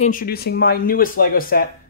introducing my newest LEGO set,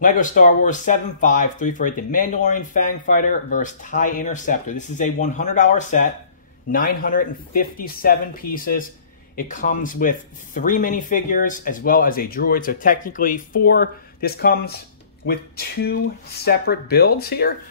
LEGO Star Wars 75348, the Mandalorian Fang Fighter versus TIE Interceptor. This is a $100 set, 957 pieces. It comes with three minifigures as well as a droid, so technically four. This comes with two separate builds here.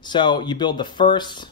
So you build the first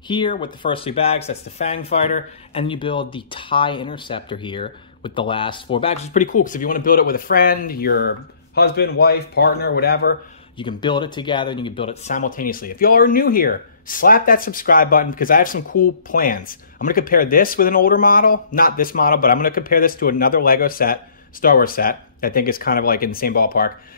here with the first three bags, that's the Fang Fighter, and you build the TIE Interceptor here with the last four bags, which is pretty cool, because if you want to build it with a friend, your husband, wife, partner, whatever, you can build it together and you can build it simultaneously. If y'all are new here, slap that subscribe button because I have some cool plans. I'm going to compare this with an older model, not this model, but I'm going to compare this to another LEGO set, Star Wars set. I think is kind of like in the same ballpark.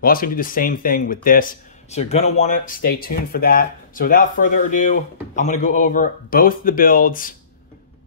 We're also going to do the same thing with this. So you're going to want to stay tuned for that. So without further ado, I'm going to go over both the builds,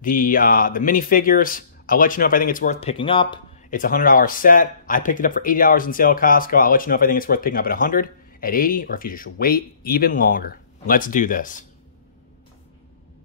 the uh, the minifigures. I'll let you know if I think it's worth picking up. It's a $100 set. I picked it up for $80 in sale at Costco. I'll let you know if I think it's worth picking up at 100 at 80 or if you should wait even longer. Let's do this.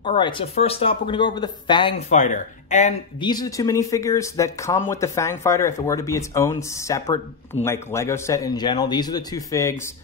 All right, so first up, we're gonna go over the Fang Fighter. And these are the two minifigures that come with the Fang Fighter if it were to be its own separate like Lego set in general. These are the two figs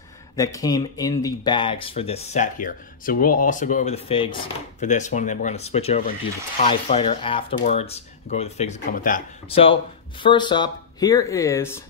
that came in the bags for this set here. So we'll also go over the figs for this one, and then we're gonna switch over and do the TIE Fighter afterwards, and go over the figs that come with that. So first up, here is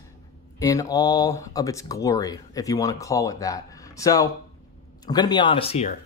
in all of its glory, if you wanna call it that. So I'm gonna be honest here.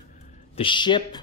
The ship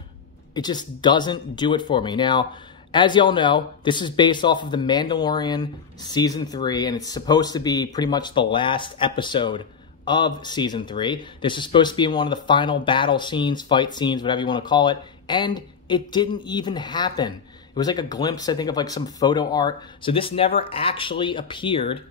it just doesn't do it for me. Now, as y'all know, this is based off of The Mandalorian Season 3, and it's supposed to be pretty much the last episode of Season 3. This is supposed to be one of the final battle scenes, fight scenes, whatever you want to call it, and it didn't even happen. It was like a glimpse, I think, of like some photo art. So this never actually appeared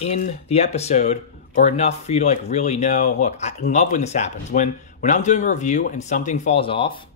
in the episode or enough for you to like really know, look, I love when this happens. When when I'm doing a review and something falls off,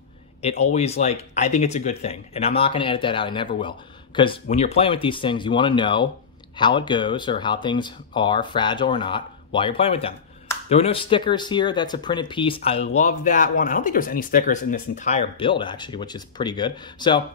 it always like I think it's a good thing, and I'm not going to edit that out. I never will, because when you're playing with these things, you want to know how it goes or how things are fragile or not while you're playing with them. There were no stickers here. That's a printed piece. I love that one. I don't think there's any stickers in this entire build actually, which is pretty good. So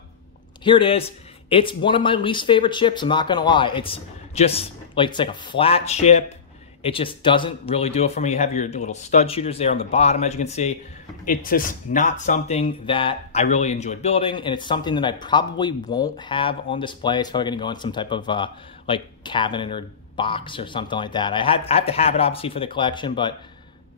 here it is. It's one of my least favorite chips. I'm not gonna lie. It's just like it's like a flat chip. It just doesn't really do it for me. You have your little stud shooters there on the bottom, as you can see. It's just not something that I really enjoyed building, and it's something that I probably won't have on display. It's probably gonna go in some type of uh, like cabinet or box or something like that. I had I have to have it obviously for the collection, but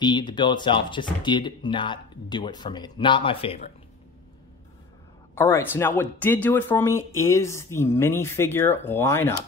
the the build itself just did not do it for me. Not my favorite. All right, so now what did do it for me is the minifigure lineup.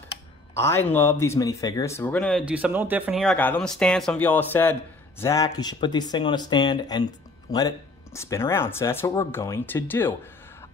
I love these minifigures, so we're gonna do something a little different here. I got it on the stand. Some of y'all said, Zach, you should put this thing on a stand and let it spin around. So that's what we're going to do.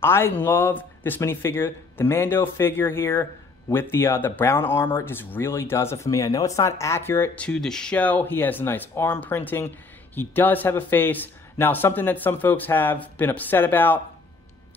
I love this minifigure. The Mando figure here with the uh, the brown armor It just really does it for me. I know it's not accurate to the show. He has a nice arm printing. He does have a face. Now, something that some folks have been upset about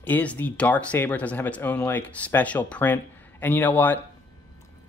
is the dark saber. It doesn't have its own like special print. And you know what?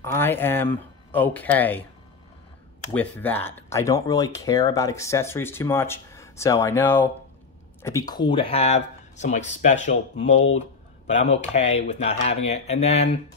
I am okay with that. I don't really care about accessories too much. So I know it'd be cool to have some like special mold, but I'm okay with not having it. And then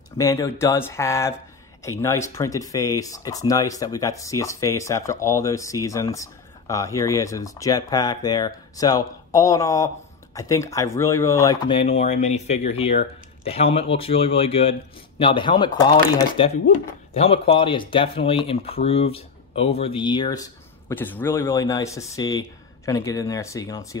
Mando does have a nice printed face. It's nice that we got to see his face after all those seasons. Uh, here he is, his jetpack there. So all in all, I think I really, really like the Mandalorian minifigure here. The helmet looks really, really good. Now the helmet quality has definitely, the helmet quality has definitely improved over the years, which is really, really nice to see. trying to get in there so you don't see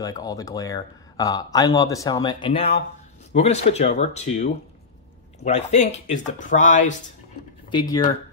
like all the glare. Uh, I love this helmet. And now we're gonna switch over to what I think is the prized figure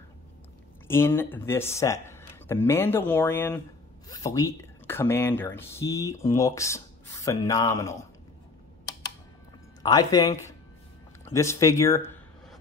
in this set. The Mandalorian Fleet Commander, and he looks phenomenal. I think this figure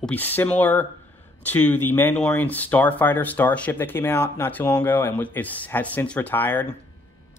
will be similar to the Mandalorian Starfighter starship that came out not too long ago and it's has since retired.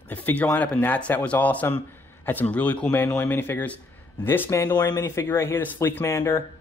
The figure lineup in that set was awesome. Had some really cool Mandalorian minifigures. This Mandalorian minifigure right here, this Fleet Commander,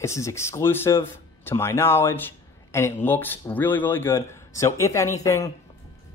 this is exclusive to my knowledge and it looks really, really good. So if anything,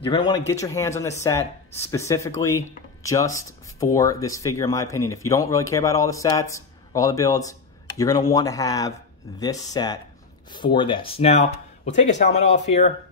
you're gonna wanna get your hands on this set specifically just for this figure in my opinion. If you don't really care about all the sets or all the builds, you're gonna want to have this set for this. Now, we'll take his helmet off here.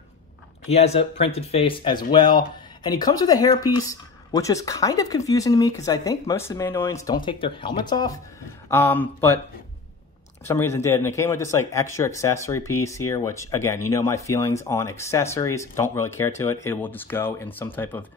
He has a printed face as well. And he comes with a hairpiece, which is kind of confusing to me because I think most of the Mandalorians don't take their helmets off. Um, but some reason did. And it came with this like extra accessory piece here, which again, you know my feelings on accessories. Don't really care to it. It will just go in some type of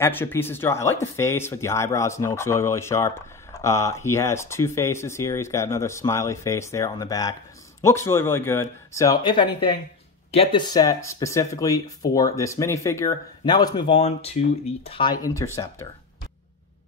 extra pieces draw. I like the face with the eyebrows and it looks really, really sharp. Uh, he has two faces here. He's got another smiley face there on the back. Looks really, really good. So if anything, get this set specifically for this minifigure. Now let's move on to the TIE Interceptor.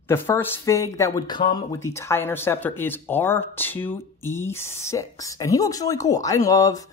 The first fig that would come with the TIE Interceptor is R2E6. And he looks really cool. I love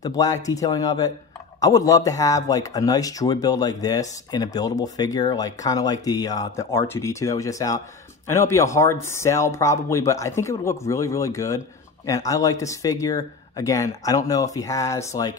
the black detailing of it. I would love to have like a nice droid build like this in a buildable figure, like kind of like the uh, the R2D2 that was just out. I know it'd be a hard sell probably, but I think it would look really, really good. And I like this figure. Again, I don't know if he has like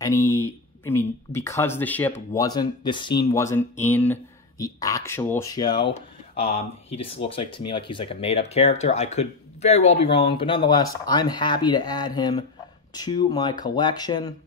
any, I mean, because the ship wasn't, this scene wasn't in the actual show, um, he just looks like to me like he's like a made up character. I could very well be wrong, but nonetheless, I'm happy to add him to my collection.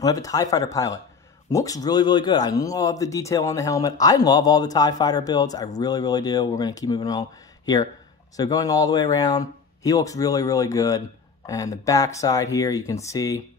I have a TIE Fighter pilot. Looks really, really good. I love the detail on the helmet. I love all the TIE Fighter builds. I really, really do. We're going to keep moving along here. So going all the way around, he looks really, really good. And the back side here, you can see,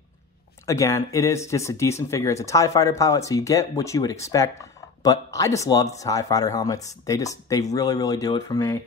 again, it is just a decent figure. It's a TIE Fighter pilot, so you get what you would expect. But I just love the TIE Fighter helmets. They just, they really, really do it for me.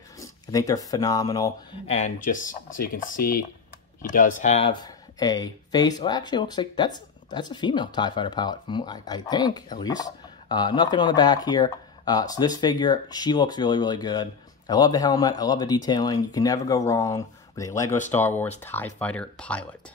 I think they're phenomenal. And just so you can see, he does have a face. Oh, actually, it looks like that's that's a female TIE Fighter pilot, I, I think, at least. Uh, nothing on the back here. Uh, so this figure, she looks really, really good. I love the helmet. I love the detailing. You can never go wrong with a LEGO Star Wars TIE Fighter pilot.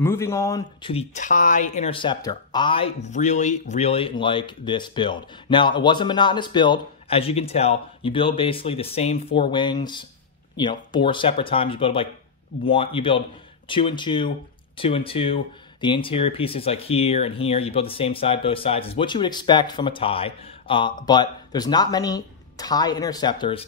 Moving on to the TIE Interceptor. I really, really like this build. Now, it was a monotonous build. As you can tell, you build basically the same four wings, you know, four separate times. You build like one, you build two and two, two and two. The interior pieces like here and here, you build the same side, both sides, is what you would expect from a TIE. Uh, but there's not many TIE interceptors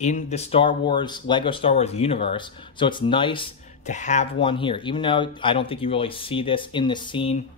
in the Star Wars, Lego Star Wars universe. So it's nice to have one here. Even though I don't think you really see this in the scene,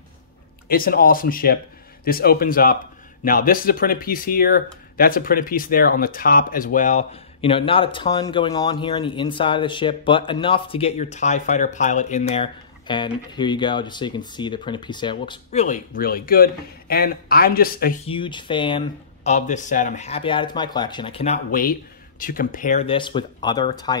it's an awesome ship. This opens up. Now, this is a printed piece here. That's a printed piece there on the top as well. You know, not a ton going on here on the inside of the ship, but enough to get your TIE fighter pilot in there. And here you go, just so you can see the printed piece there. It looks really, really good. And I'm just a huge fan of this set. I'm happy to add it to my collection. I cannot wait to compare this with other TIE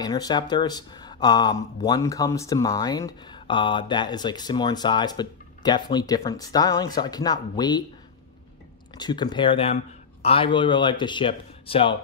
Interceptors. Um, one comes to mind uh, that is like similar in size, but definitely different styling. So I cannot wait to compare them. I really, really like this ship. So,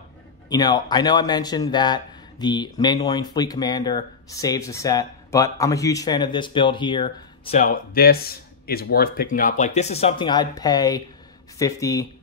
you know, I know I mentioned that the Mandalorian Fleet Commander saves the set, but I'm a huge fan of this build here. So this is worth picking up. Like this is something I'd pay 50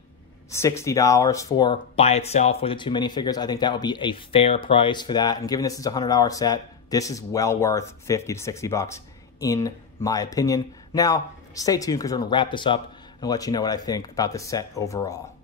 $60 for by itself with the two minifigures. I think that would be a fair price for that. And given this is a $100 set, this is well worth 50 to 60 bucks in my opinion. Now, stay tuned because we're to wrap this up and let you know what I think about the set overall.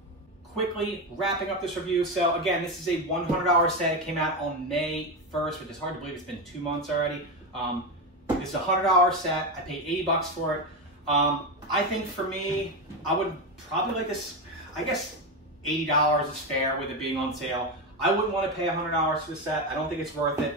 Quickly wrapping up this review. So again, this is a $100 set. It came out on May 1st, which is hard to believe it's been two months already. Um, it's a $100 set. I paid 80 bucks for it. Um, I think for me, I would probably like this I guess $80 is fair with it being on sale. I wouldn't want to pay $100 for the set. I don't think it's worth it.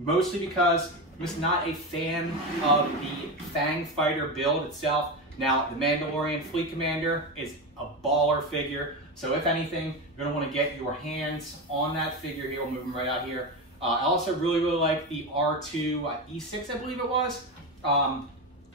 Mostly because I'm just not a fan of the Fang Fighter build itself. Now, the Mandalorian Fleet Commander is a baller figure. So if anything, you're gonna wanna get your hands on that figure here. We'll move them right out here. Uh, I also really, really like the R2 uh, E6, I believe it was. Um,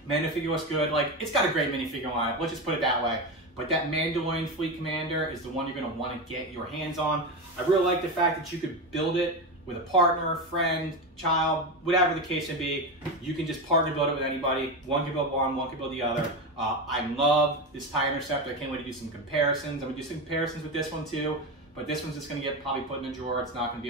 Mando figure was good. Like, it's got a great minifigure it. Let's just put it that way. But that Mandalorian Fleet Commander is the one you're gonna wanna get your hands on. I really like the fact that you could build it with a partner, friend, child, whatever the case may be. You can just partner build it with anybody. One can build one, one can build the other. Uh, I love this TIE Interceptor. I can't wait to do some comparisons. I'm gonna do some comparisons with this one too, but this one's just gonna get probably put in a drawer. It's not gonna be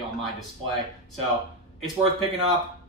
on my display. So it's worth picking up.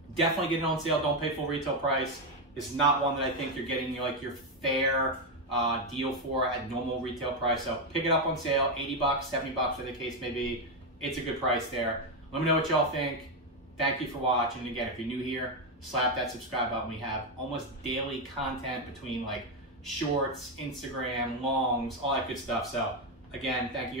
Definitely get it on sale. Don't pay full retail price. It's not one that I think you're getting like your fair uh, deal for at normal retail price. So pick it up on sale, 80 bucks, 70 bucks, whatever the case may be. It's a good price there. Let me know what y'all think. Thank you for watching. And again, if you're new here, slap that subscribe button. We have almost daily content between like shorts, Instagram, longs, all that good stuff. So again, thank you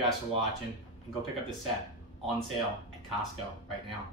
guys for watching and go pick up the set on sale at Costco right now.